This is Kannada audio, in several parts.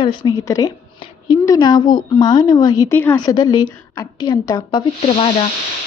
ನಮಸ್ಕಾರ ಸ್ನೇಹಿತರೆ, ಇಂದು ನಾವು ಮಾನವ ಇತಿಹಾಸದಲ್ಲಿ ಅತ್ಯಂತ ಪವಿತ್ರವಾದ,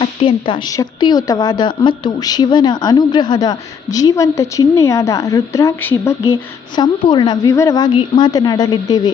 ಅತ್ಯಂತ ಶಕ್ತಿಯುತವಾದ ಮತ್ತು ಶಿವನ ಅನುಗ್ರಹದ ಜೀವಂತ ಚಿಹ್ನೆಯಾದ ರುದ್ರಾಕ್ಷಿ ಬಗ್ಗೆ ಸಂಪೂರ್ಣ ವಿವರವಾಗಿ ಮಾತನಾಡಲಿದ್ದೇವೆ.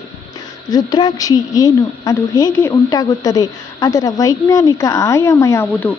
ರುದ್ರಾಕ್ಷಿ ಏನು, ಅದು ಹೇಗೆ ಉಂಟಾಗುತ್ತದೆ, ಅದರ ವೈಜ್ಞಾನಿಕ ಆಯಾಮ ಯಾವುದು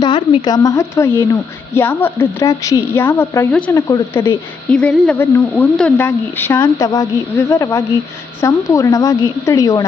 ಧಾರ್ಮಿಕ ಮಹತ್ವ ಏನು? ಯಾವ ರುದ್ರಾಕ್ಷಿ ಯಾವ ಪ್ರಯೋಜನ ಕೊಡುತ್ತದೆ? ಇವೆಲ್ಲವನ್ನು ಒಂದೊಂದಾಗಿ ಶಾಂತವಾಗಿ, ವಿವರವಾಗಿ, ಸಂಪೂರ್ಣವಾಗಿ ತಿಳಿಯೋಣ.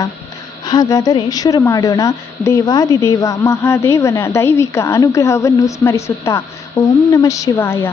ಹಾಗಾದರೆ ಶುರು ಮಾಡೋಣ. ದೇವಾದಿದೇವ ಮಹಾದೇವನ ದೈವಿಕ ಅನುಗ್ರಹವನ್ನು ಸ್ಮರಿಸುತ್ತಾ ಓಂ ನಮಃ ಶಿವಾಯ.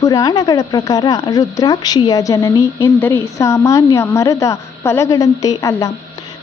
ಪುರಾಣಗಳ ಪ್ರಕಾರ ರುದ್ರಾಕ್ಷಿಯ ಜನನಿ ಎಂದರೆ ಸಾಮಾನ್ಯ ಮರದ ಫಲಗಳಂತೆ ಅಲ್ಲ.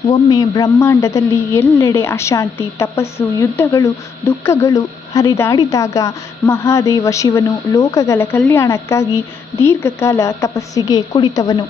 ಒಮ್ಮೆ ಬ್ರಹ್ಮಾಂಡದಲ್ಲಿ ಎಲ್ಲೆಡೆ ಅಶಾಂತಿ, ತಪಸ್ಸು, ಯುದ್ಧಗಳು, ದುಃಖಗಳು ಹರಿದಾಡಿದಾಗ ಮಹಾದೇವ ಶಿವನು ಲೋಕಗಳ ಕಲ್ಯಾಣಕ್ಕಾಗಿ ದೀರ್ಘಕಾಲ ತಪಸ್ಸಿಗೆ ಕುಳಿತವನು.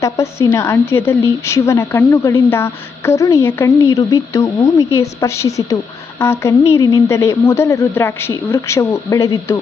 ತಪಸ್ಸಿನ ಅಂತ್ಯದಲ್ಲಿ ಶಿವನ ಕಣ್ಣುಗಳಿಂದ ಕರುಣೆಯ ಕಣ್ಣೀರು ಬಿದ್ದು ಭೂಮಿಗೆ ಸ್ಪರ್ಶಿಸಿತು. ಆ ಕಣ್ಣೀರಿನಿಂದಲೇ ಮೊದಲ ರುದ್ರಾಕ್ಷಿ ವೃಕ್ಷವು ಬೆಳೆದಿತ್ತು.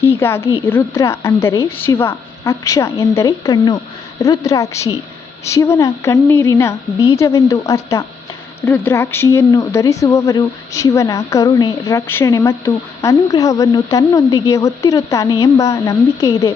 ಹೀಗಾಗಿ ರುದ್ರ ಅಂದರೆ ಶಿವ, ಅಕ್ಷ ಎಂದರೆ ಕಣ್ಣು. ರುದ್ರಾಕ್ಷಿ ಶಿವನ ಕಣ್ಣೀರಿನ ಬೀಜವೆಂದು ಅರ್ಥ. ರುದ್ರಾಕ್ಷಿಯನ್ನು ಧರಿಸುವವರು ಶಿವನ ಕರುಣೆ, ರಕ್ಷಣೆ ಮತ್ತು ಅನುಗ್ರಹವನ್ನು ತನ್ನೊಂದಿಗೆ ಹೊತ್ತಿರುತ್ತಾನೆ ಎಂಬ ನಂಬಿಕೆ ಇದೆ.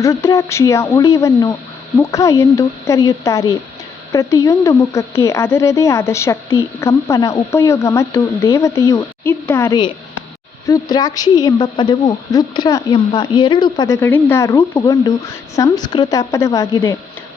ರುದ್ರಾಕ್ಷಿಯ ಉಳಿವನ್ನು ಮುಖ ಎಂದು ಕರೆಯುತ್ತಾರೆ. ಪ್ರತಿಯೊಂದು ಮುಖಕ್ಕೆ ಅದರದೇ ಆದ ಶಕ್ತಿ, ಕಂಪನ, ಉಪಯೋಗ ಮತ್ತು ದೇವತೆಯು ಇದ್ದಾರೆ. ರುದ್ರಾಕ್ಷಿ ಎಂಬ ಪದವು ರುದ್ರ ಎಂಬ ಎರಡು ಪದಗಳಿಂದ ರೂಪುಗೊಂಡು ಸಂಸ್ಕೃತ ಪದವಾಗಿದೆ.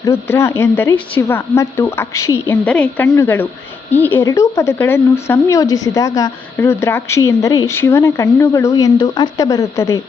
ರುದ್ರ ಎಂದರೆ ಶಿವ ಮತ್ತು ಅಕ್ಷಿ ಎಂದರೆ ಕಣ್ಣುಗಳು. ಈ ಎರಡೂ ಪದಗಳನ್ನು ಸಂಯೋಜಿಸಿದಾಗ ರುದ್ರಾಕ್ಷಿ ಎಂದರೆ ಶಿವನ ಕಣ್ಣುಗಳು ಎಂದು ಅರ್ಥ ಬರುತ್ತದೆ.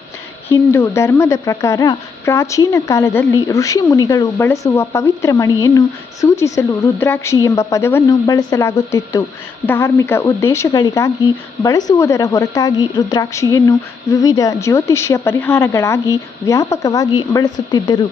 ಹಿಂದೂ ಧರ್ಮದ ಪ್ರಕಾರ ಪ್ರಾಚೀನ ಕಾಲದಲ್ಲಿ ಋಷಿ ಮುನಿಗಳು ಬಳಸುವ ಪವಿತ್ರ ಮಣಿಯನ್ನು ಸೂಚಿಸಲು ರುದ್ರಾಕ್ಷಿ ಎಂಬ ಪದವನ್ನು ಬಳಸಲಾಗುತ್ತಿತ್ತು. ಧಾರ್ಮಿಕ ಉದ್ದೇಶಗಳಿಗಾಗಿ ಬಳಸುವುದರ ಹೊರತಾಗಿ ರುದ್ರಾಕ್ಷಿಯನ್ನು ವಿವಿಧ ಜ್ಯೋತಿಷ್ಯ ಪರಿಹಾರಗಳಾಗಿ ವ್ಯಾಪಕವಾಗಿ ಬಳಸುತ್ತಿದ್ದರು.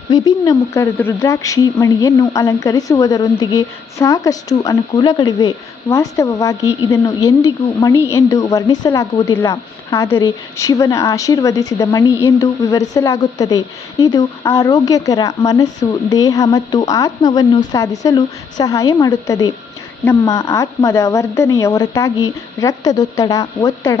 ವಿಭಿನ್ನ ಮುಖದ ರುದ್ರಾಕ್ಷಿ ಮಣಿಯನ್ನು ಅಲಂಕರಿಸುವುದರೊಂದಿಗೆ ಸಾಕಷ್ಟು ಅನುಕೂಲಗಳಿವೆ. ವಾಸ್ತವವಾಗಿ ಇದನ್ನು ಎಂದಿಗೂ ಮಣಿ ಎಂದು ವರ್ಣಿಸಲಾಗುವುದಿಲ್ಲ. ಆದರೆ ಶಿವನ ಆಶೀರ್ವದಿಸಿದ ಮಣಿ ಎಂದು ವಿವರಿಸಲಾಗುತ್ತದೆ. ಇದು ಆರೋಗ್ಯಕರ ಮನಸ್ಸು, ದೇಹ ಮತ್ತು ಆತ್ಮವನ್ನು ಸಾಧಿಸಲು ಸಹಾಯ ಮಾಡುತ್ತದೆ. ನಮ್ಮ ಆತ್ಮದ ವರ್ಧನೆಯ ಹೊರತಾಗಿ ರಕ್ತದೊತ್ತಡ, ಒತ್ತಡ,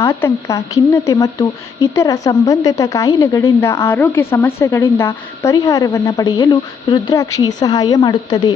ಆತಂಕ, ಖಿನ್ನತೆ ಮತ್ತು ಇತರ ಸಂಬಂಧಿತ ಕಾಯಿಲೆಗಳಿಂದ, ಆರೋಗ್ಯ ಸಮಸ್ಯೆಗಳಿಂದ ಪರಿಹಾರವನ್ನು ಪಡೆಯಲು ರುದ್ರಾಕ್ಷಿ ಸಹಾಯ ಮಾಡುತ್ತದೆ.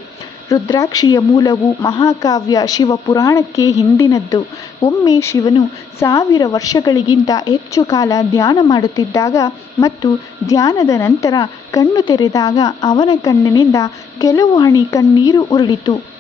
ರುದ್ರಾಕ್ಷಿಯ ಮೂಲವು ಮಹಾಕಾವ್ಯ ಶಿವಪುರಾಣಕ್ಕೆ ಹಿಂದಿನದ್ದು. ಒಮ್ಮೆ ಶಿವನು ಸಾವಿರ ವರ್ಷಗಳಿಗಿಂತ ಹೆಚ್ಚು ಕಾಲ ಧ್ಯಾನ ಮಾಡುತ್ತಿದ್ದಾಗ ಮತ್ತು ಧ್ಯಾನದ ನಂತರ ಕಣ್ಣು ತೆರೆದಾಗ ಅವನ ಕಣ್ಣಿನಿಂದ ಕೆಲವು ಹನಿ ಕಣ್ಣೀರು ಉರುಳಿತು.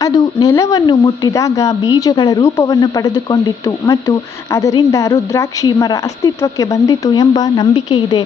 ಅದು ನೆಲವನ್ನು ಮುಟ್ಟಿದಾಗ ಬೀಜಗಳ ರೂಪವನ್ನು ಪಡೆದುಕೊಂಡಿತ್ತು ಮತ್ತು ಅದರಿಂದ ರುದ್ರಾಕ್ಷಿ ಮರ ಅಸ್ತಿತ್ವಕ್ಕೆ ಬಂದಿತು ಎಂಬ ನಂಬಿಕೆ ಇದೆ.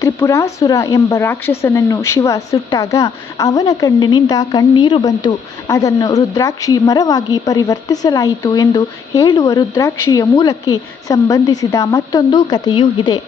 ತ್ರಿಪುರಾಸುರ ಎಂಬ ರಾಕ್ಷಸನನ್ನು ಶಿವ ಸುಟ್ಟಾಗ ಅವನ ಕಣ್ಣಿನಿಂದ ಕಣ್ಣೀರು ಬಂತು. ಅದನ್ನು ರುದ್ರಾಕ್ಷಿ ಮರವಾಗಿ ಪರಿವರ್ತಿಸಲಾಯಿತು ಎಂದು ಹೇಳುವ ರುದ್ರಾಕ್ಷಿಯ ಮೂಲಕ್ಕೆ ಸಂಬಂಧಿಸಿದ ಮತ್ತೊಂದು ಕಥೆಯೂ ಇದೆ.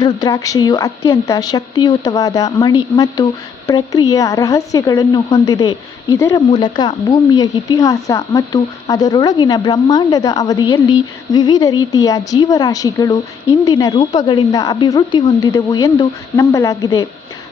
ರುದ್ರಾಕ್ಷಿಯು ಅತ್ಯಂತ ಶಕ್ತಿಯುತವಾದ ಮಣಿ ಮತ್ತು ಪ್ರಕ್ರಿಯೆಯ ರಹಸ್ಯಗಳನ್ನು ಹೊಂದಿದೆ. ಇದರ ಮೂಲಕ ಭೂಮಿಯ ಇತಿಹಾಸ ಮತ್ತು ಅದರೊಳಗಿನ ಬ್ರಹ್ಮಾಂಡದ ಅವಧಿಯಲ್ಲಿ ವಿವಿಧ ರೀತಿಯ ಜೀವರಾಶಿಗಳು ಇಂದಿನ ರೂಪಗಳಿಂದ ಅಭಿವೃದ್ಧಿ ಹೊಂದಿದವು ಎಂದು ನಂಬಲಾಗಿದೆ.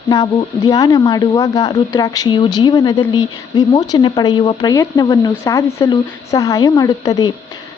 ನಾವು ಧ್ಯಾನ ಮಾಡುವಾಗ ರುದ್ರಾಕ್ಷಿಯು ಜೀವನದಲ್ಲಿ ವಿಮೋಚನೆ ಪಡೆಯುವ ಪ್ರಯತ್ನವನ್ನು ಸಾಧಿಸಲು ಸಹಾಯ ಮಾಡುತ್ತದೆ.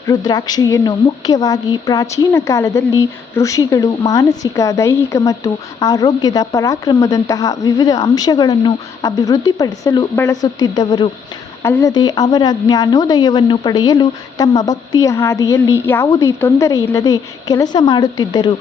ರುದ್ರಾಕ್ಷಿಯನ್ನು ಮುಖ್ಯವಾಗಿ ಪ್ರಾಚೀನ ಕಾಲದಲ್ಲಿ ಋಷಿಗಳು ಮಾನಸಿಕ, ದೈಹಿಕ ಮತ್ತು ಆರೋಗ್ಯದ ಪರಾಕ್ರಮದಂತಹ ವಿವಿಧ ಅಂಶಗಳನ್ನು ಅಭಿವೃದ್ಧಿಪಡಿಸಲು ಬಳಸುತ್ತಿದ್ದವರು. ಅಲ್ಲದೆ ಅವರ ಜ್ಞಾನೋದಯವನ್ನು ಪಡೆಯಲು ತಮ್ಮ ಭಕ್ತಿಯ ಹಾದಿಯಲ್ಲಿ ಯಾವುದೇ ತೊಂದರೆಯಿಲ್ಲದೆ ಕೆಲಸ ಮಾಡುತ್ತಿದ್ದರು.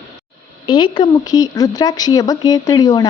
ಏಕಮುಖಿ ರುದ್ರಾಕ್ಷಿಯ ಬಗ್ಗೆ ತಿಳಿಯೋಣ.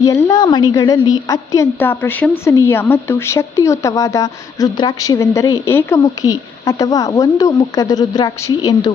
ಎಲ್ಲ ಮಣಿಗಳಲ್ಲಿ ಅತ್ಯಂತ ಪ್ರಶಂಸನೀಯ ಮತ್ತು ಶಕ್ತಿಯುತವಾದ ರುದ್ರಾಕ್ಷಿವೆಂದರೆ ಏಕಮುಖಿ ಅಥವಾ ಒಂದು ಮುಖದ ರುದ್ರಾಕ್ಷಿ ಎಂದು.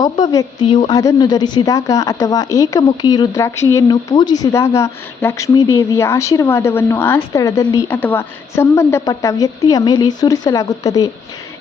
ಒಬ್ಬ ವ್ಯಕ್ತಿಯು ಅದನ್ನು ಧರಿಸಿದಾಗ ಅಥವಾ ಏಕಮುಖಿ ರುದ್ರಾಕ್ಷಿಯನ್ನು ಪೂಜಿಸಿದಾಗ ಲಕ್ಷ್ಮೀದೇವಿಯ ಆಶೀರ್ವಾದವನ್ನು ಆ ಸ್ಥಳದಲ್ಲಿ ಅಥವಾ ಸಂಬಂಧಪಟ್ಟ ವ್ಯಕ್ತಿಯ ಮೇಲೆ ಸುರಿಸಲಾಗುತ್ತದೆ.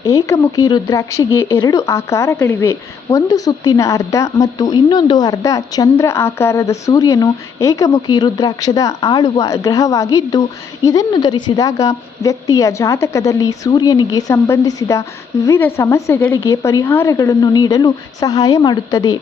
ಏಕಮುಖಿ ರುದ್ರಾಕ್ಷಿಗೆ ಎರಡು ಆಕಾರಗಳಿವೆ. ಒಂದು ಸುತ್ತಿನ ಅರ್ಧ ಮತ್ತು ಇನ್ನೊಂದು ಅರ್ಧ ಚಂದ್ರ ಆಕಾರದ ಸೂರ್ಯನು ಏಕಮುಖಿ ರುದ್ರಾಕ್ಷದ ಆಳುವ ಗ್ರಹವಾಗಿದ್ದು, ಇದನ್ನು ಧರಿಸಿದಾಗ ವ್ಯಕ್ತಿಯ ಜಾತಕದಲ್ಲಿ ಸೂರ್ಯನಿಗೆ ಸಂಬಂಧಿಸಿದ ವಿವಿಧ ಸಮಸ್ಯೆಗಳಿಗೆ ಪರಿಹಾರಗಳನ್ನು ನೀಡಲು ಸಹಾಯ ಮಾಡುತ್ತದೆ.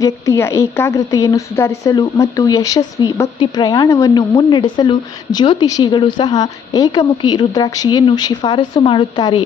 ವ್ಯಕ್ತಿಯ ಏಕಾಗ್ರತೆಯನ್ನು ಸುಧಾರಿಸಲು ಮತ್ತು ಯಶಸ್ವಿ ಭಕ್ತಿ ಪ್ರಯಾಣವನ್ನು ಮುನ್ನಡೆಸಲು ಜ್ಯೋತಿಷಿಗಳು ಸಹ ಏಕಮುಖಿ ರುದ್ರಾಕ್ಷಿಯನ್ನು ಶಿಫಾರಸು ಮಾಡುತ್ತಾರೆ.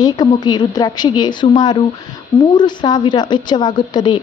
ಏಕಮುಖಿ ರುದ್ರಾಕ್ಷಿಗೆ ಸುಮಾರು ಮೂರು ಸಾವಿರ ವೆಚ್ಚವಾಗುತ್ತದೆ.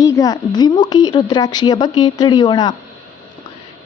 ಈಗ ದ್ವಿಮುಖಿ ರುದ್ರಾಕ್ಷಿಯ ಬಗ್ಗೆ ತಿಳಿಯೋಣ.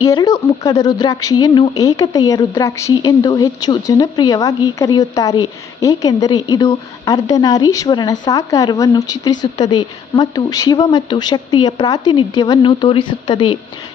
ಎರಡು ಮುಖದ ರುದ್ರಾಕ್ಷಿಯನ್ನು ಏಕತೆಯ ರುದ್ರಾಕ್ಷಿ ಎಂದು ಹೆಚ್ಚು ಜನಪ್ರಿಯವಾಗಿ ಕರೆಯುತ್ತಾರೆ. ಏಕೆಂದರೆ ಇದು ಅರ್ಧನಾರೀಶ್ವರನ ಸಾಕಾರವನ್ನು ಚಿತ್ರಿಸುತ್ತದೆ ಮತ್ತು ಶಿವ ಮತ್ತು ಶಕ್ತಿಯ ಪ್ರಾತಿನಿಧ್ಯವನ್ನು ತೋರಿಸುತ್ತದೆ.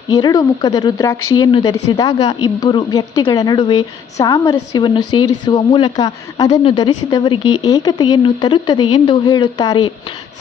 ಎರಡು ಮುಖದ ರುದ್ರಾಕ್ಷಿಯನ್ನು ಧರಿಸಿದಾಗ ಇಬ್ಬರು ವ್ಯಕ್ತಿಗಳ ನಡುವೆ ಸಾಮರಸ್ಯವನ್ನು ಸೇರಿಸುವ ಮೂಲಕ ಅದನ್ನು ಧರಿಸಿದವರಿಗೆ ಏಕತೆಯನ್ನು ತರುತ್ತದೆ ಎಂದು ಹೇಳುತ್ತಾರೆ.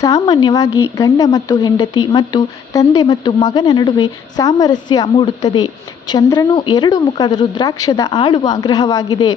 ಸಾಮಾನ್ಯವಾಗಿ ಗಂಡ ಮತ್ತು ಹೆಂಡತಿ ಮತ್ತು ತಂದೆ ಮತ್ತು ಮಗನ ನಡುವೆ ಸಾಮರಸ್ಯ ಮೂಡುತ್ತದೆ. ಚಂದ್ರನು ಎರಡು ಮುಖದ ರುದ್ರಾಕ್ಷದ ಆಳುವ ಗ್ರಹವಾಗಿದೆ.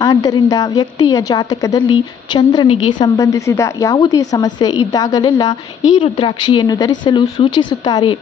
ಆದ್ದರಿಂದ ವ್ಯಕ್ತಿಯ ಜಾತಕದಲ್ಲಿ ಚಂದ್ರನಿಗೆ ಸಂಬಂಧಿಸಿದ ಯಾವುದೇ ಸಮಸ್ಯೆ ಇದ್ದಾಗಲೆಲ್ಲ ಈ ರುದ್ರಾಕ್ಷಿಯನ್ನು ಧರಿಸಲು ಸೂಚಿಸುತ್ತಾರೆ.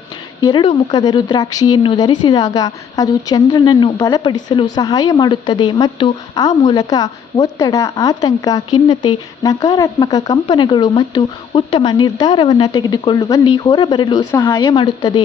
ಎರಡು ಮುಖದ ರುದ್ರಾಕ್ಷಿಯನ್ನು ಧರಿಸಿದಾಗ ಅದು ಚಂದ್ರನನ್ನು ಬಲಪಡಿಸಲು ಸಹಾಯ ಮಾಡುತ್ತದೆ ಮತ್ತು ಆ ಮೂಲಕ ಒತ್ತಡ, ಆತಂಕ, ಖಿನ್ನತೆ, ನಕಾರಾತ್ಮಕ ಕಂಪನಗಳು ಮತ್ತು ಉತ್ತಮ ನಿರ್ಧಾರವನ್ನು ತೆಗೆದುಕೊಳ್ಳುವಲ್ಲಿ ಹೊರಬರಲು ಸಹಾಯ ಮಾಡುತ್ತದೆ.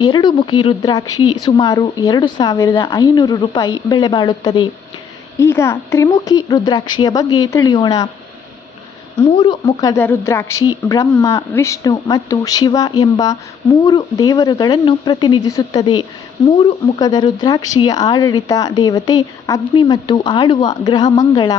ಎರಡು ಮುಖಿ ರುದ್ರಾಕ್ಷಿ ಸುಮಾರು ಎರಡು ಸಾವಿರದ ಐನೂರು ರೂಪಾಯಿ ಬೆಲೆ ಬಾಳುತ್ತದೆ ಈಗ ತ್ರಿಮುಖಿ ರುದ್ರಾಕ್ಷಿಯ ಬಗ್ಗೆ ತಿಳಿಯೋಣ. ಮೂರು ಮುಖದ ರುದ್ರಾಕ್ಷಿ, ಬ್ರಹ್ಮ, ವಿಷ್ಣು ಮತ್ತು ಶಿವ ಎಂಬ ಮೂರು ದೇವರುಗಳನ್ನು ಪ್ರತಿನಿಧಿಸುತ್ತದೆ. ಮೂರು ಮುಖದ ರುದ್ರಾಕ್ಷಿಯ ಆಡಳಿತ ದೇವತೆ ಅಗ್ನಿ ಮತ್ತು ಆಳುವ ಗ್ರಹ ಮಂಗಳ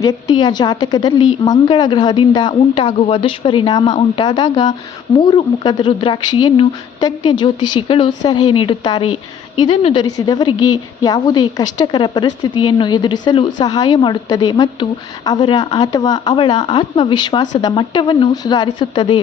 ವ್ಯಕ್ತಿಯ ಜಾತಕದಲ್ಲಿ ಮಂಗಳ ಗ್ರಹದಿಂದ ಉಂಟಾಗುವ ದುಷ್ಪರಿಣಾಮ ಉಂಟಾದಾಗ ಮೂರು ಮುಖದ ರುದ್ರಾಕ್ಷಿಯನ್ನು ತಜ್ಞ ಜ್ಯೋತಿಷಿಗಳು ಸಲಹೆ ನೀಡುತ್ತಾರೆ. ಇದನ್ನು ಧರಿಸಿದವರಿಗೆ ಯಾವುದೇ ಕಷ್ಟಕರ ಪರಿಸ್ಥಿತಿಯನ್ನು ಎದುರಿಸಲು ಸಹಾಯ ಮಾಡುತ್ತದೆ ಮತ್ತು ಅವರ ಅಥವಾ ಅವಳ ಆತ್ಮವಿಶ್ವಾಸದ ಮಟ್ಟವನ್ನು ಸುಧಾರಿಸುತ್ತದೆ.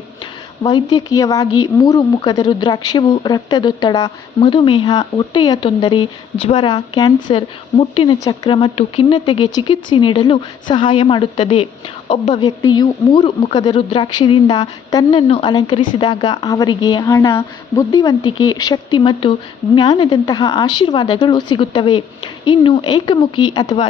ವೈದ್ಯಕೀಯವಾಗಿ ಮೂರು ಮುಖದ ರುದ್ರಾಕ್ಷಿಯು ರಕ್ತದೊತ್ತಡ, ಮಧುಮೇಹ, ಹೊಟ್ಟೆಯ ತೊಂದರೆ, ಜ್ವರ, ಕ್ಯಾನ್ಸರ್, ಮುಟ್ಟಿನ ಚಕ್ರ ಮತ್ತು ಖಿನ್ನತೆಗೆ ಚಿಕಿತ್ಸೆ ನೀಡಲು ಸಹಾಯ ಮಾಡುತ್ತದೆ. ಒಬ್ಬ ವ್ಯಕ್ತಿಯು ಮೂರು ಮುಖದ ರುದ್ರಾಕ್ಷಿದಿಂದ ತನ್ನನ್ನು ಅಲಂಕರಿಸಿದಾಗ ಅವರಿಗೆ ಹಣ, ಬುದ್ಧಿವಂತಿಕೆ, ಶಕ್ತಿ ಮತ್ತು ಜ್ಞಾನದಂತಹ ಆಶೀರ್ವಾದಗಳು ಸಿಗುತ್ತವೆ. ಇನ್ನು ಏಕಮುಖಿ ಅಥವಾ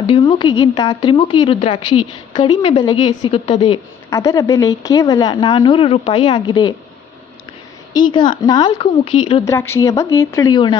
ದ್ವಿಮುಖಿಗಿಂತ ತ್ರಿಮುಖಿ ರುದ್ರಾಕ್ಷಿ ಕಡಿಮೆ ಬೆಲೆಗೆ ಸಿಗುತ್ತದೆ. ಅದರ ಬೆಲೆ ಕೇವಲ ನಾನ್ನೂರು ರೂಪಾಯಿ ಆಗಿದೆ. ಈಗ ನಾಲ್ಕು ಮುಖಿ ರುದ್ರಾಕ್ಷಿಯ ಬಗ್ಗೆ ತಿಳಿಯೋಣ.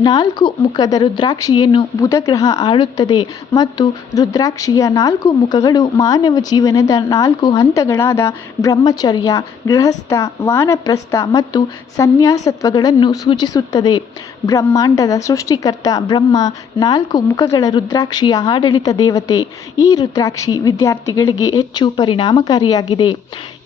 ನಾಲ್ಕು ಮುಖದ ರುದ್ರಾಕ್ಷಿಯನ್ನು ಬುಧಗ್ರಹ ಆಳುತ್ತದೆ ಮತ್ತು ರುದ್ರಾಕ್ಷಿಯ ನಾಲ್ಕು ಮುಖಗಳು ಮಾನವ ಜೀವನದ ನಾಲ್ಕು ಹಂತಗಳಾದ ಬ್ರಹ್ಮಚರ್ಯ, ಗೃಹಸ್ಥ, ವಾನಪ್ರಸ್ಥ ಮತ್ತು ಸನ್ಯಾಸತ್ವಗಳನ್ನು ಸೂಚಿಸುತ್ತದೆ. ಬ್ರಹ್ಮಾಂಡದ ಸೃಷ್ಟಿಕರ್ತ ಬ್ರಹ್ಮ ನಾಲ್ಕು ಮುಖಗಳ ರುದ್ರಾಕ್ಷಿಯ ಆಡಳಿತ ದೇವತೆ. ಈ ರುದ್ರಾಕ್ಷಿ ವಿದ್ಯಾರ್ಥಿಗಳಿಗೆ ಹೆಚ್ಚು ಪರಿಣಾಮಕಾರಿಯಾಗಿದೆ.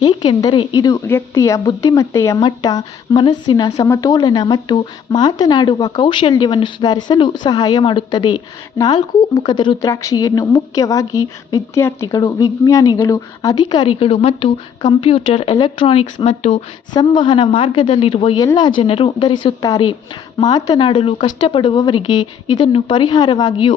ಏಕೆಂದರೆ ಇದು ವ್ಯಕ್ತಿಯ ಬುದ್ಧಿಮತ್ತೆಯ ಮಟ್ಟ, ಮನಸ್ಸಿನ ಸಮತೋಲನ ಮತ್ತು ಮಾತನಾಡುವ ಕೌಶಲ್ಯವನ್ನು ಸುಧಾರಿಸಲು ಸಹಾಯ ಮಾಡುತ್ತದೆ. ನಾಲ್ಕು ಮುಖದ ರುದ್ರಾಕ್ಷಿಯನ್ನು ಮುಖ್ಯವಾಗಿ ವಿದ್ಯಾರ್ಥಿಗಳು, ವಿಜ್ಞಾನಿಗಳು, ಅಧಿಕಾರಿಗಳು ಮತ್ತು ಕಂಪ್ಯೂಟರ್, ಎಲೆಕ್ಟ್ರಾನಿಕ್ಸ್ ಮತ್ತು ಸಂವಹನ ಮಾರ್ಗದಲ್ಲಿರುವ ಎಲ್ಲ ಜನರು ಧರಿಸುತ್ತಾರೆ. ಮಾತನಾಡಲು ಕಷ್ಟಪಡುವವರಿಗೆ ಇದನ್ನು ಪರಿಹಾರವಾಗಿಯೂ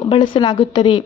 ಬಳಸಲಾಗುತ್ತದೆ.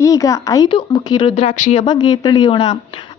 ಈಗ ಐದು ಮುಖಿ ರುದ್ರಾಕ್ಷಿಯ ಬಗ್ಗೆ ತಿಳಿಯೋಣ.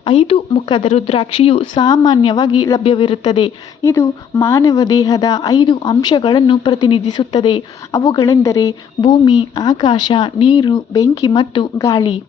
ಐದು ಮುಖದ ರುದ್ರಾಕ್ಷಿಯು ಸಾಮಾನ್ಯವಾಗಿ ಲಭ್ಯವಿರುತ್ತದೆ. ಇದು ಮಾನವ ದೇಹದ ಐದು ಅಂಶಗಳನ್ನು ಪ್ರತಿನಿಧಿಸುತ್ತದೆ. ಅವುಗಳೆಂದರೆ ಭೂಮಿ, ಆಕಾಶ, ನೀರು, ಬೆಂಕಿ ಮತ್ತು ಗಾಳಿ.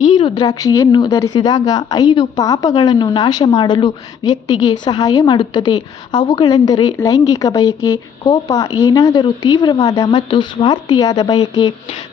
ಈ ರುದ್ರಾಕ್ಷಿಯನ್ನು ಧರಿಸಿದಾಗ ಐದು ಪಾಪಗಳನ್ನು ನಾಶ ಮಾಡಲು ವ್ಯಕ್ತಿಗೆ ಸಹಾಯ ಮಾಡುತ್ತದೆ. ಅವುಗಳೆಂದರೆ ಲೈಂಗಿಕ ಬಯಕೆ, ಕೋಪ, ಏನಾದರೂ ತೀವ್ರವಾದ ಮತ್ತು ಸ್ವಾರ್ಥಿಯಾದ ಬಯಕೆ,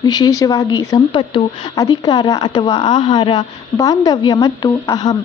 ವಿಶೇಷವಾಗಿ ಸಂಪತ್ತು, ಅಧಿಕಾರ ಅಥವಾ ಆಹಾರ, ಬಾಂಧವ್ಯ ಮತ್ತು ಅಹಂ.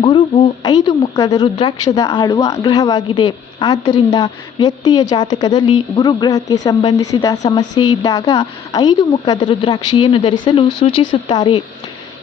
ಗುರುವು ಐದು ಮುಖದ ರುದ್ರಾಕ್ಷದ ಆಳುವ ಗ್ರಹವಾಗಿದೆ. ಆದ್ದರಿಂದ ವ್ಯಕ್ತಿಯ ಜಾತಕದಲ್ಲಿ ಗುರುಗ್ರಹಕ್ಕೆ ಸಂಬಂಧಿಸಿದ ಸಮಸ್ಯೆ ಇದ್ದಾಗ ಐದು ಮುಖದ ರುದ್ರಾಕ್ಷಿಯನ್ನು ಧರಿಸಲು ಸೂಚಿಸುತ್ತಾರೆ.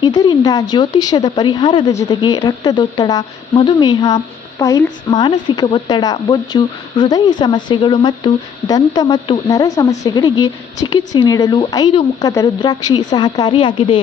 ಇದರಿಂದ ಜ್ಯೋತಿಷ್ಯದ ಪರಿಹಾರದ ಜೊತೆಗೆ ರಕ್ತದೊತ್ತಡ, ಮಧುಮೇಹ, ಪೈಲ್ಸ್, ಮಾನಸಿಕ ಒತ್ತಡ, ಬೊಜ್ಜು, ಹೃದಯ ಸಮಸ್ಯೆಗಳು ಮತ್ತು ದಂತ ಮತ್ತು ನರ ಸಮಸ್ಯೆಗಳಿಗೆ ಚಿಕಿತ್ಸೆ ನೀಡಲು ಐದು ಮುಖದ ರುದ್ರಾಕ್ಷಿ ಸಹಕಾರಿಯಾಗಿದೆ.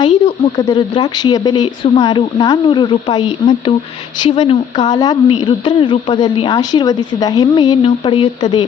ಐದು ಮುಖದ ರುದ್ರಾಕ್ಷಿಯ ಬೆಲೆ ಸುಮಾರು ನಾನ್ನೂರು ರೂಪಾಯಿ ಮತ್ತು ಶಿವನು ಕಾಲಾಗ್ನಿ ರುದ್ರನ ರೂಪದಲ್ಲಿ ಆಶೀರ್ವದಿಸಿದ ಹೆಮ್ಮೆಯನ್ನು ಪಡೆಯುತ್ತದೆ.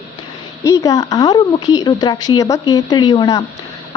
ಈಗ ಆರು ಮುಖಿ ರುದ್ರಾಕ್ಷಿಯ ಬಗ್ಗೆ ತಿಳಿಯೋಣ.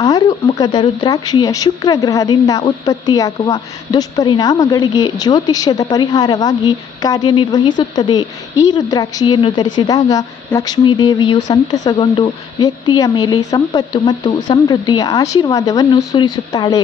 ಆರು ಮುಖದ ರುದ್ರಾಕ್ಷಿಯ ಶುಕ್ರ ಗ್ರಹದಿಂದ ಉತ್ಪತ್ತಿಯಾಗುವ ದುಷ್ಪರಿಣಾಮಗಳಿಗೆ ಜ್ಯೋತಿಷ್ಯದ ಪರಿಹಾರವಾಗಿ ಕಾರ್ಯನಿರ್ವಹಿಸುತ್ತದೆ. ಈ ರುದ್ರಾಕ್ಷಿಯನ್ನು ಧರಿಸಿದಾಗ ಲಕ್ಷ್ಮೀದೇವಿಯು ಸಂತಸಗೊಂಡು ವ್ಯಕ್ತಿಯ ಮೇಲೆ ಸಂಪತ್ತು ಮತ್ತು ಸಮೃದ್ಧಿಯ ಆಶೀರ್ವಾದವನ್ನು ಸುರಿಸುತ್ತಾಳೆ.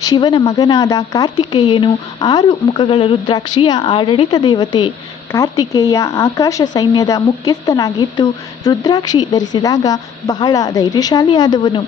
ಶಿವನ ಮಗನಾದ ಕಾರ್ತಿಕೇಯನು ಆರು ಮುಖಗಳ ರುದ್ರಾಕ್ಷಿಯ ಆಡಳಿತ ದೇವತೆ. ಕಾರ್ತಿಕೇಯ ಆಕಾಶ ಸೈನ್ಯದ ಮುಖ್ಯಸ್ಥನಾಗಿದ್ದು, ರುದ್ರಾಕ್ಷಿ ಧರಿಸಿದಾಗ ಬಹಳ ಧೈರ್ಯಶಾಲಿಯಾದವನು.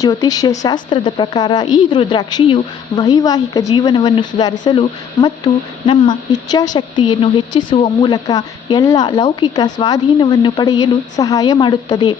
ಜ್ಯೋತಿಷ್ಯ ಶಾಸ್ತ್ರದ ಪ್ರಕಾರ ಈ ರುದ್ರಾಕ್ಷಿಯು ವೈವಾಹಿಕ ಜೀವನವನ್ನು ಸುಧಾರಿಸಲು ಮತ್ತು ನಮ್ಮ ಇಚ್ಛಾಶಕ್ತಿಯನ್ನು ಹೆಚ್ಚಿಸುವ ಮೂಲಕ ಎಲ್ಲ ಲೌಕಿಕ ಸ್ವಾಧೀನವನ್ನು ಪಡೆಯಲು ಸಹಾಯ ಮಾಡುತ್ತದೆ.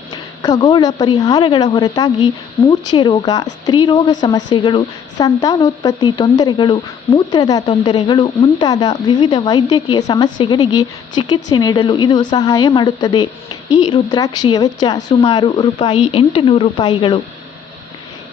ಖಗೋಳ ಪರಿಹಾರಗಳ ಹೊರತಾಗಿ ಮೂರ್ಛೆ ರೋಗ ಸ್ತ್ರೀರೋಗ ಸಮಸ್ಯೆಗಳು, ಸಂತಾನೋತ್ಪತ್ತಿ ತೊಂದರೆಗಳು, ಮೂತ್ರದ ತೊಂದರೆಗಳು ಮುಂತಾದ ವಿವಿಧ ವೈದ್ಯಕೀಯ ಸಮಸ್ಯೆಗಳಿಗೆ ಚಿಕಿತ್ಸೆ ನೀಡಲು ಇದು ಸಹಾಯ ಮಾಡುತ್ತದೆ. ಈ ರುದ್ರಾಕ್ಷಿಯ ವೆಚ್ಚ ಸುಮಾರು ರೂಪಾಯಿ ಎಂಟುನೂರು ರೂಪಾಯಿಗಳು.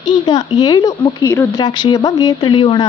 ಈಗ ಏಳು ಮುಖಿ ರುದ್ರಾಕ್ಷಿಯ ಬಗ್ಗೆ ತಿಳಿಯೋಣ.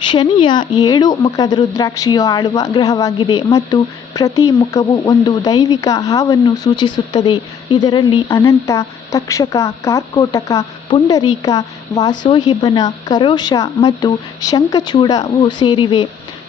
ಶನಿಯ ಏಳು ಮುಖದ ರುದ್ರಾಕ್ಷಿಯು ಆಳುವ ಗ್ರಹವಾಗಿದೆ ಮತ್ತು ಪ್ರತಿ ಮುಖವು ಒಂದು ದೈವಿಕ ಹಾವನ್ನು ಸೂಚಿಸುತ್ತದೆ. ಇದರಲ್ಲಿ ಅನಂತ, ತಕ್ಷಕ, ಕಾರ್ಕೋಟಕ, ಪುಂಡರೀಕ, ವಾಸೋಹಿಬನ ಕರೋಷ ಮತ್ತು ಶಂಖಚೂಡವು ಸೇರಿವೆ.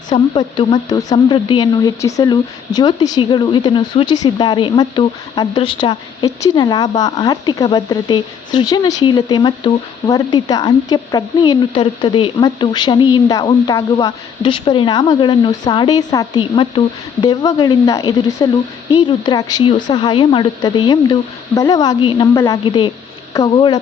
ಸಂಪತ್ತು ಮತ್ತು ಸಮೃದ್ಧಿಯನ್ನು ಹೆಚ್ಚಿಸಲು ಜ್ಯೋತಿಷಿಗಳು ಇದನ್ನು ಸೂಚಿಸಿದ್ದಾರೆ ಮತ್ತು ಅದೃಷ್ಟ, ಹೆಚ್ಚಿನ ಲಾಭ, ಆರ್ಥಿಕ ಭದ್ರತೆ, ಸೃಜನಶೀಲತೆ ಮತ್ತು ವರ್ಧಿತ ಅಂತ್ಯಪ್ರಜ್ಞೆಯನ್ನು ತರುತ್ತದೆ ಮತ್ತು ಶನಿಯಿಂದ ಉಂಟಾಗುವ ದುಷ್ಪರಿಣಾಮಗಳನ್ನು ಸಾಡೆ ಸಾತಿ ಮತ್ತು ದೆವ್ವಗಳಿಂದ ಎದುರಿಸಲು ಈ ರುದ್ರಾಕ್ಷಿಯು ಸಹಾಯ ಮಾಡುತ್ತದೆ ಎಂದು ಬಲವಾಗಿ ನಂಬಲಾಗಿದೆ. ಖಗೋಳ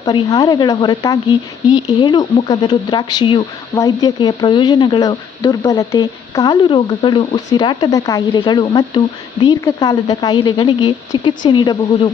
ಪರಿಹಾರಗಳ ಹೊರತಾಗಿ ಈ ಏಳು ಮುಖದ ರುದ್ರಾಕ್ಷಿಯು ವೈದ್ಯಕೀಯ ಪ್ರಯೋಜನಗಳು ದುರ್ಬಲತೆ, ಕಾಲು ರೋಗಗಳು, ಉಸಿರಾಟದ ಕಾಯಿಲೆಗಳು ಮತ್ತು ದೀರ್ಘಕಾಲದ ಕಾಯಿಲೆಗಳಿಗೆ ಚಿಕಿತ್ಸೆ ನೀಡಬಹುದು.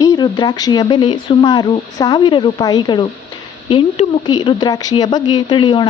ಈ ರುದ್ರಾಕ್ಷಿಯ ಬೆಲೆ ಸುಮಾರು ಸಾವಿರ ರೂಪಾಯಿಗಳು. ಎಂಟು ಮುಖಿ ರುದ್ರಾಕ್ಷಿಯ ಬಗ್ಗೆ ತಿಳಿಯೋಣ.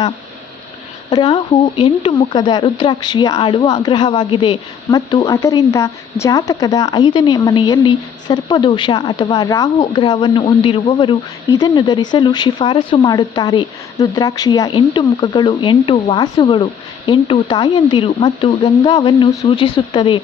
ರಾಹು ಎಂಟು ಮುಖದ ರುದ್ರಾಕ್ಷಿಯ ಆಳುವ ಗ್ರಹವಾಗಿದೆ ಮತ್ತು ಅದರಿಂದ ಜಾತಕದ ಐದನೇ ಮನೆಯಲ್ಲಿ ಸರ್ಪದೋಷ ಅಥವಾ ರಾಹು ಗ್ರಹವನ್ನು ಹೊಂದಿರುವವರು ಇದನ್ನು ಧರಿಸಲು ಶಿಫಾರಸು ಮಾಡುತ್ತಾರೆ. ರುದ್ರಾಕ್ಷಿಯ ಎಂಟು ಮುಖಗಳು ಎಂಟು ವಾಸುಗಳು, ಎಂಟು ತಾಯಂದಿರು ಮತ್ತು ಗಂಗಾವನ್ನು ಸೂಚಿಸುತ್ತದೆ.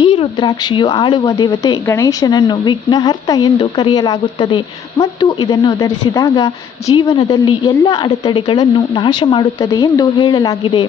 ಈ ರುದ್ರಾಕ್ಷಿಯು ಆಳುವ ದೇವತೆ ಗಣೇಶನನ್ನು ವಿಘ್ನಹರ್ತ ಎಂದು ಕರೆಯಲಾಗುತ್ತದೆ ಮತ್ತು ಇದನ್ನು ಧರಿಸಿದಾಗ ಜೀವನದಲ್ಲಿ ಎಲ್ಲ ಅಡೆತಡೆಗಳನ್ನು ನಾಶ ಮಾಡುತ್ತದೆ ಎಂದು ಹೇಳಲಾಗಿದೆ.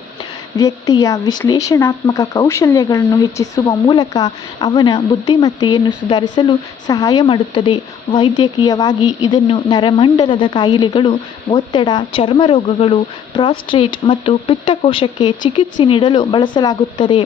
ವ್ಯಕ್ತಿಯ ವಿಶ್ಲೇಷಣಾತ್ಮಕ ಕೌಶಲ್ಯಗಳನ್ನು ಹೆಚ್ಚಿಸುವ ಮೂಲಕ ಅವನ ಬುದ್ಧಿಮತ್ತೆಯನ್ನು ಸುಧಾರಿಸಲು ಸಹಾಯ ಮಾಡುತ್ತದೆ. ವೈದ್ಯಕೀಯವಾಗಿ ಇದನ್ನು ನರಮಂಡಲದ ಕಾಯಿಲೆಗಳು, ಒತ್ತಡ, ಚರ್ಮರೋಗಗಳು, ಪ್ರಾಸ್ಟ್ರೇಟ್ ಮತ್ತು ಪಿತ್ತಕೋಶಕ್ಕೆ ಚಿಕಿತ್ಸೆ ನೀಡಲು ಬಳಸಲಾಗುತ್ತದೆ.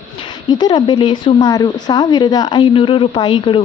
ಇದರ ಬೆಲೆ ಸುಮಾರು ಸಾವಿರದ ಐನೂರು ರೂಪಾಯಿಗಳು.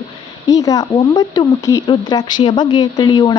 ಈಗ ಒಂಬತ್ತು ಮುಖಿ ರುದ್ರಾಕ್ಷಿಯ ಬಗ್ಗೆ ತಿಳಿಯೋಣ.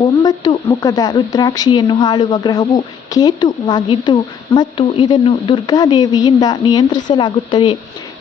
ಒಂಬತ್ತು ಮುಖದ ರುದ್ರಾಕ್ಷಿಯನ್ನು ಆಳುವ ಗ್ರಹವು ಕೇತುವಾಗಿದ್ದು ಮತ್ತು ಇದನ್ನು ದುರ್ಗಾದೇವಿಯಿಂದ ನಿಯಂತ್ರಿಸಲಾಗುತ್ತದೆ.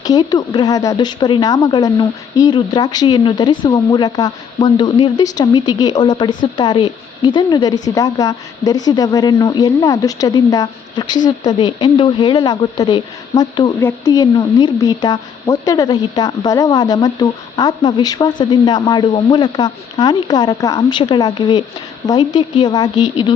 ಕೇತು ಗ್ರಹದ ದುಷ್ಪರಿಣಾಮಗಳನ್ನು ಈ ರುದ್ರಾಕ್ಷಿಯನ್ನು ಧರಿಸುವ ಮೂಲಕ ಒಂದು ನಿರ್ದಿಷ್ಟ ಮಿತಿಗೆ ಒಳಪಡಿಸುತ್ತಾರೆ. ಇದನ್ನು ಧರಿಸಿದಾಗ ಧರಿಸಿದವರನ್ನು ಎಲ್ಲ ದುಷ್ಟದಿಂದ ರಕ್ಷಿಸುತ್ತದೆ ಎಂದು ಹೇಳಲಾಗುತ್ತದೆ ಮತ್ತು ವ್ಯಕ್ತಿಯನ್ನು ನಿರ್ಭೀತ, ಒತ್ತಡರಹಿತ, ಬಲವಾದ ಮತ್ತು ಆತ್ಮವಿಶ್ವಾಸದಿಂದ ಮಾಡುವ ಮೂಲಕ ಹಾನಿಕಾರಕ ಅಂಶಗಳಾಗಿವೆ. ವೈದ್ಯಕೀಯವಾಗಿ ಇದು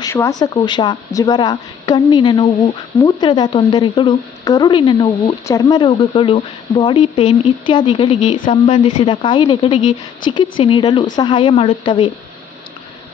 ಶ್ವಾಸಕೋಶ, ಜ್ವರ, ಕಣ್ಣಿನ ನೋವು, ಮೂತ್ರದ ತೊಂದರೆಗಳು, ಕರುಳಿನ ನೋವು ಚರ್ಮರೋಗಗಳು ಬಾಡಿ ಪೇನ್ ಇತ್ಯಾದಿಗಳಿಗೆ ಸಂಬಂಧಿಸಿದ ಕಾಯಿಲೆಗಳಿಗೆ ಚಿಕಿತ್ಸೆ ನೀಡಲು ಸಹಾಯ ಮಾಡುತ್ತವೆ.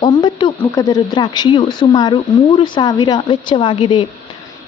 ಒಂಬತ್ತು ಮುಖದ ರುದ್ರಾಕ್ಷಿಯು ಸುಮಾರು ಮೂರು ಸಾವಿರ ವೆಚ್ಚವಾಗಿದೆ.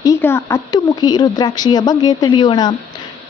ಈಗ ಹತ್ತು ಮುಖಿ ರುದ್ರಾಕ್ಷಿಯ ಬಗ್ಗೆ ತಿಳಿಯೋಣ.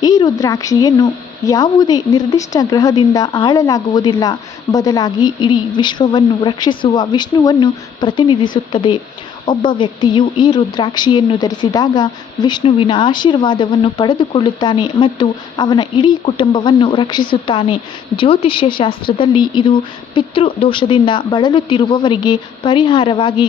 ಈ ರುದ್ರಾಕ್ಷಿಯನ್ನು ಯಾವುದೇ ನಿರ್ದಿಷ್ಟ ಗ್ರಹದಿಂದ ಆಳಲಾಗುವುದಿಲ್ಲ. ಬದಲಾಗಿ ಇಡೀ ವಿಶ್ವವನ್ನು ರಕ್ಷಿಸುವ ವಿಷ್ಣುವನ್ನು ಪ್ರತಿನಿಧಿಸುತ್ತದೆ. ಒಬ್ಬ ವ್ಯಕ್ತಿಯು ಈ ರುದ್ರಾಕ್ಷಿಯನ್ನು ಧರಿಸಿದಾಗ ವಿಷ್ಣುವಿನ ಆಶೀರ್ವಾದವನ್ನು ಪಡೆದುಕೊಳ್ಳುತ್ತಾನೆ ಮತ್ತು ಅವನ ಇಡೀ ಕುಟುಂಬವನ್ನು ರಕ್ಷಿಸುತ್ತಾನೆ. ಜ್ಯೋತಿಷ್ಯ ಶಾಸ್ತ್ರದಲ್ಲಿ ಇದು ಪಿತೃದೋಷದಿಂದ ಬಳಲುತ್ತಿರುವವರಿಗೆ ಪರಿಹಾರವಾಗಿ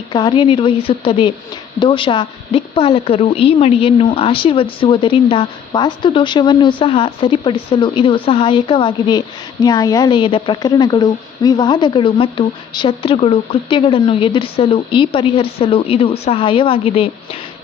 ಕಾರ್ಯನಿರ್ವಹಿಸುತ್ತದೆ. ದೋಷ ದಿಕ್ಪಾಲಕರು ಈ ಮಣಿಯನ್ನು ಆಶೀರ್ವದಿಸುವುದರಿಂದ ವಾಸ್ತು ದೋಷವನ್ನು ಸಹ ಸರಿಪಡಿಸಲು ಇದು ಸಹಾಯಕವಾಗಿದೆ. ನ್ಯಾಯಾಲಯದ ಪ್ರಕರಣಗಳು, ವಿವಾದಗಳು ಮತ್ತು ಶತ್ರುಗಳು ಕೃತ್ಯಗಳನ್ನು ಎದುರಿಸಲು, ಈ ಪರಿಹರಿಸಲು ಇದು ಸಹಾಯವಾಗಿದೆ.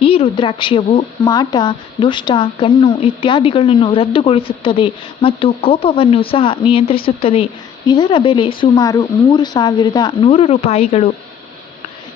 ಈ ರುದ್ರಾಕ್ಷಿಯವು ಮಾಟ, ದುಷ್ಟ, ಕಣ್ಣು ಇತ್ಯಾದಿಗಳನ್ನು ರದ್ದುಗೊಳಿಸುತ್ತದೆ ಮತ್ತು ಕೋಪವನ್ನು ಸಹ ನಿಯಂತ್ರಿಸುತ್ತದೆ. ಇದರ ಬೆಲೆ ಸುಮಾರು ಮೂರು ಸಾವಿರದ ನೂರು ರೂಪಾಯಿಗಳು.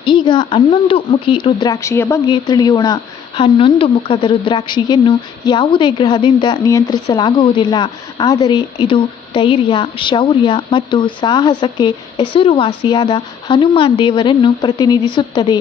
ಈಗ ಹನ್ನೊಂದು ಮುಖಿ ರುದ್ರಾಕ್ಷಿಯ ಬಗ್ಗೆ ತಿಳಿಯೋಣ. ಹನ್ನೊಂದು ಮುಖದ ರುದ್ರಾಕ್ಷಿಯನ್ನು ಯಾವುದೇ ಗ್ರಹದಿಂದ ನಿಯಂತ್ರಿಸಲಾಗುವುದಿಲ್ಲ. ಆದರೆ ಇದು ಧೈರ್ಯ ಶೌರ್ಯ ಮತ್ತು ಸಾಹಸಕ್ಕೆ ಹೆಸರುವಾಸಿಯಾದ ಹನುಮಾನ್ ದೇವರನ್ನು ಪ್ರತಿನಿಧಿಸುತ್ತದೆ.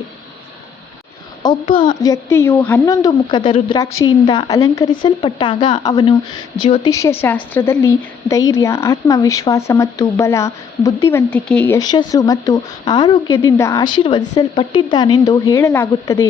ಒಬ್ಬ ವ್ಯಕ್ತಿಯು ಹನ್ನೊಂದು ಮುಖದ ರುದ್ರಾಕ್ಷಿಯಿಂದ ಅಲಂಕರಿಸಲ್ಪಟ್ಟಾಗ ಅವನು ಜ್ಯೋತಿಷ್ಯ ಶಾಸ್ತ್ರದಲ್ಲಿ ಧೈರ್ಯ, ಆತ್ಮವಿಶ್ವಾಸ ಮತ್ತು ಬಲ, ಬುದ್ಧಿವಂತಿಕೆ, ಯಶಸ್ಸು ಮತ್ತು ಆರೋಗ್ಯದಿಂದ ಆಶೀರ್ವದಿಸಲ್ಪಟ್ಟಿದ್ದಾನೆಂದು ಹೇಳಲಾಗುತ್ತದೆ.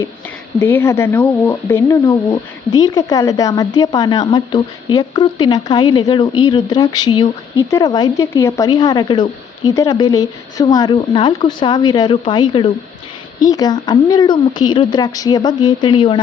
ದೇಹದ ನೋವು, ಬೆನ್ನು ನೋವು, ದೀರ್ಘಕಾಲದ ಮದ್ಯಪಾನ ಮತ್ತು ಯಕೃತ್ತಿನ ಕಾಯಿಲೆಗಳು ಈ ರುದ್ರಾಕ್ಷಿಯು ಇತರ ವೈದ್ಯಕೀಯ ಪರಿಹಾರಗಳು. ಇದರ ಬೆಲೆ ಸುಮಾರು ನಾಲ್ಕು ಸಾವಿರ ರೂಪಾಯಿಗಳು. ಈಗ ಹನ್ನೆರಡು ಮುಖಿ ರುದ್ರಾಕ್ಷಿಯ ಬಗ್ಗೆ ತಿಳಿಯೋಣ.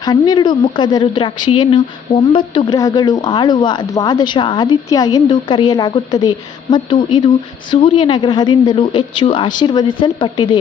ಹನ್ನೆರಡು ಮುಖದ ರುದ್ರಾಕ್ಷಿಯನ್ನು ಒಂಬತ್ತು ಗ್ರಹಗಳು ಆಳುವ ದ್ವಾದಶ ಆದಿತ್ಯ ಎಂದು ಕರೆಯಲಾಗುತ್ತದೆ ಮತ್ತು ಇದು ಸೂರ್ಯನ ಗ್ರಹದಿಂದಲೂ ಹೆಚ್ಚು ಆಶೀರ್ವದಿಸಲ್ಪಟ್ಟಿದೆ.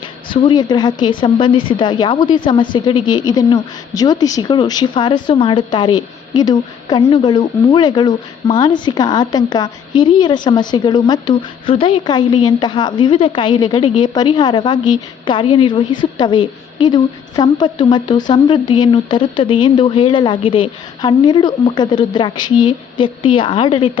ಸೂರ್ಯ ಗ್ರಹಕ್ಕೆ ಸಂಬಂಧಿಸಿದ ಯಾವುದೇ ಸಮಸ್ಯೆಗಳಿಗೆ ಇದನ್ನು ಜ್ಯೋತಿಷಿಗಳು ಶಿಫಾರಸು ಮಾಡುತ್ತಾರೆ. ಇದು ಕಣ್ಣುಗಳು ಮೂಳೆಗಳು ಮಾನಸಿಕ ಆತಂಕ ಹಿರಿಯರ ಸಮಸ್ಯೆಗಳು ಮತ್ತು ಹೃದಯ ಕಾಯಿಲೆಯಂತಹ ವಿವಿಧ ಕಾಯಿಲೆಗಳಿಗೆ ಪರಿಹಾರವಾಗಿ ಕಾರ್ಯನಿರ್ವಹಿಸುತ್ತವೆ. ಇದು ಸಂಪತ್ತು ಮತ್ತು ಸಮೃದ್ಧಿಯನ್ನು ತರುತ್ತದೆ ಎಂದು ಹೇಳಲಾಗಿದೆ. ಹನ್ನೆರಡು ಮುಖದ ರುದ್ರಾಕ್ಷಿಯೇ ವ್ಯಕ್ತಿಯ ಆಡಳಿತ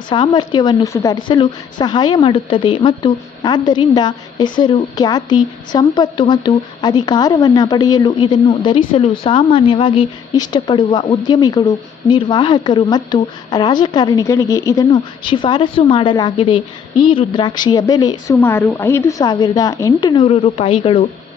ಸಾಮರ್ಥ್ಯವನ್ನು ಸುಧಾರಿಸಲು ಸಹಾಯ ಮಾಡುತ್ತದೆ ಮತ್ತು ಆದ್ದರಿಂದ ಹೆಸರು, ಖ್ಯಾತಿ, ಸಂಪತ್ತು ಮತ್ತು ಅಧಿಕಾರವನ್ನು ಪಡೆಯಲು ಇದನ್ನು ಧರಿಸಲು ಸಾಮಾನ್ಯವಾಗಿ ಇಷ್ಟಪಡುವ ಉದ್ಯಮಿಗಳು, ನಿರ್ವಾಹಕರು ಮತ್ತು ರಾಜಕಾರಣಿಗಳಿಗೆ ಇದನ್ನು ಶಿಫಾರಸು ಮಾಡಲಾಗಿದೆ. ಈ ರುದ್ರಾಕ್ಷಿಯ ಬೆಲೆ ಸುಮಾರು ಐದು ಸಾವಿರದ ಎಂಟುನೂರು ರೂಪಾಯಿಗಳು.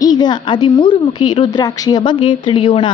ಈಗ ಹದಿಮೂರು ಮುಖಿ ರುದ್ರಾಕ್ಷಿಯ ಬಗ್ಗೆ ತಿಳಿಯೋಣ.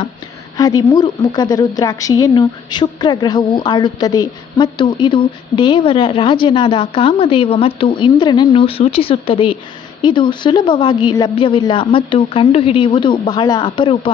ಹದಿಮೂರು ಮುಖದ ರುದ್ರಾಕ್ಷಿಯನ್ನು ಶುಕ್ರ ಗ್ರಹವು ಆಳುತ್ತದೆ ಮತ್ತು ಇದು ದೇವರ ರಾಜನಾದ ಕಾಮದೇವ ಮತ್ತು ಇಂದ್ರನನ್ನು ಸೂಚಿಸುತ್ತದೆ. ಇದು ಸುಲಭವಾಗಿ ಲಭ್ಯವಿಲ್ಲ ಮತ್ತು ಕಂಡುಹಿಡಿಯುವುದು ಬಹಳ ಅಪರೂಪ.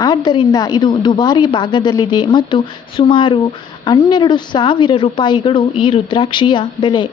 ಆದ್ದರಿಂದ ಇದು ದುಬಾರಿ ಭಾಗದಲ್ಲಿದೆ ಮತ್ತು ಸುಮಾರು ಹನ್ನೆರಡು ಸಾವಿರ ರೂಪಾಯಿಗಳು ಈ ರುದ್ರಾಕ್ಷಿಯ ಬೆಲೆ.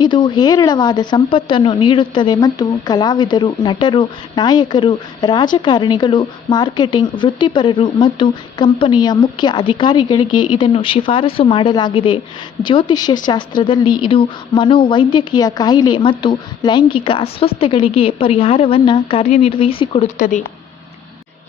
ಇದು ಹೇರಳವಾದ ಸಂಪತ್ತನ್ನು ನೀಡುತ್ತದೆ ಮತ್ತು ಕಲಾವಿದರು, ನಟರು, ನಾಯಕರು, ರಾಜಕಾರಣಿಗಳು, ಮಾರ್ಕೆಟಿಂಗ್ ವೃತ್ತಿಪರರು ಮತ್ತು ಕಂಪನಿಯ ಮುಖ್ಯ ಅಧಿಕಾರಿಗಳಿಗೆ ಇದನ್ನು ಶಿಫಾರಸು ಮಾಡಲಾಗಿದೆ. ಜ್ಯೋತಿಷ್ಯ ಶಾಸ್ತ್ರದಲ್ಲಿ ಇದು ಮನೋವೈದ್ಯಕೀಯ ಕಾಯಿಲೆ ಮತ್ತು ಲೈಂಗಿಕ ಅಸ್ವಸ್ಥತೆಗಳಿಗೆ ಪರಿಹಾರವನ್ನು ಕಾರ್ಯನಿರ್ವಹಿಸಿಕೊಡುತ್ತದೆ.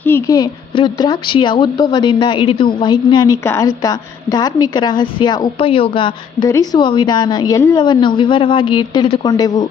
ಹೀಗೆ ರುದ್ರಾಕ್ಷಿಯ ಉದ್ಭವದಿಂದ ಹಿಡಿದು ವೈಜ್ಞಾನಿಕ ಅರ್ಥ, ಧಾರ್ಮಿಕ ರಹಸ್ಯ, ಉಪಯೋಗ, ಧರಿಸುವ ವಿಧಾನ ಎಲ್ಲವನ್ನು ವಿವರವಾಗಿ ತಿಳಿದುಕೊಂಡೆವು.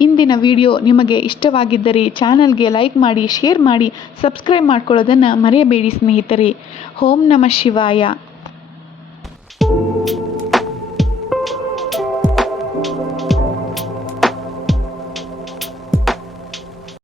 ಇಂದಿನ ವಿಡಿಯೋ ನಿಮಗೆ ಇಷ್ಟವಾಗಿದ್ದರೆ ಚಾನಲ್ಗೆ ಲೈಕ್ ಮಾಡಿ, ಶೇರ್ ಮಾಡಿ, ಸಬ್ಸ್ಕ್ರೈಬ್ ಮಾಡ್ಕೊಳ್ಳೋದನ್ನು ಮರೆಯಬೇಡಿ ಸ್ನೇಹಿತರೆ. ಓಂ ನಮಃ ಶಿವಾಯ.